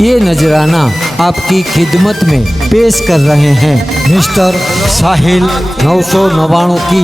ये नजराना आपकी खिदमत में पेश कर रहे हैं। मिस्टर साहिल नौ सौ नवाणु की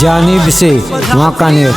जानिब से वाकानेर।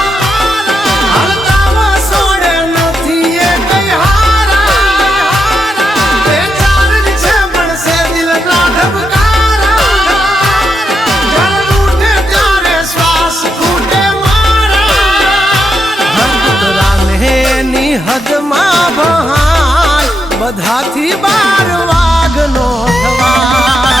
બધાથી બાર વાઘનો થવાય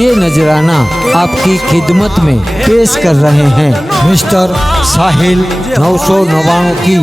ये नजराना आपकी खिदमत में पेश कर रहे हैं मिस्टर साहिल नौ सौ नवाणु की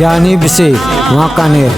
जानिब से वाकानेर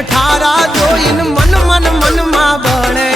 ઠઠારા જોઈન મન મન, મનમાં બળે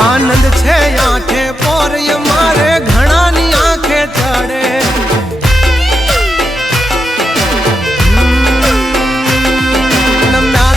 આનંદ છે આંખે પોરય મારે ઘણાની આંખે ચડે.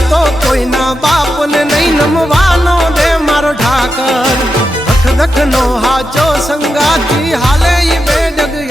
તો કોઈના બાપને નહીં નમવાનો દે મારો ઠાકર અખ દખનો હાચો સંગાથી હાલે બે જગ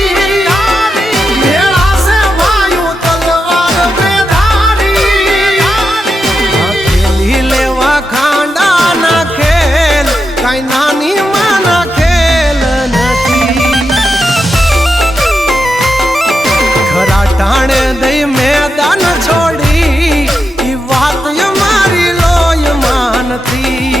assim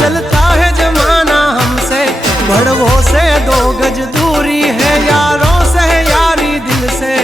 चलता है जमाना हमसे। बड़वों से दो गज दूरी है यारों से यारी दिल से।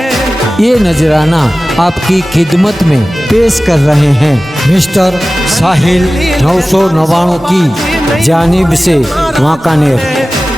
ये नजराना आपकी खिदमत में पेश कर रहे हैं। मिस्टर साहिल नौ सौ नवाणों की जानिब से वाकानेर।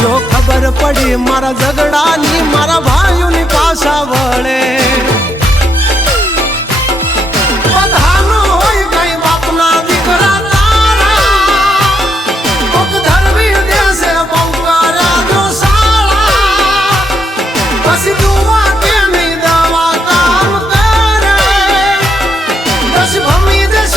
जो खबर पड़ी मारा झगड़ा नहीं मारा भाई पासा बड़े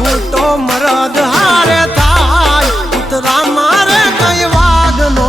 હું તો મરદ હારે થાય. ઉતરા મારે કઈ વાગનો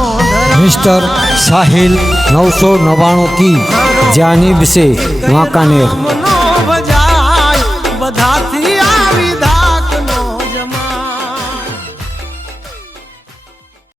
મિસ્ટર સાહિલ નવસો નવ્વાણું કી જાનિબ સે વાંકાનેર. બધાથી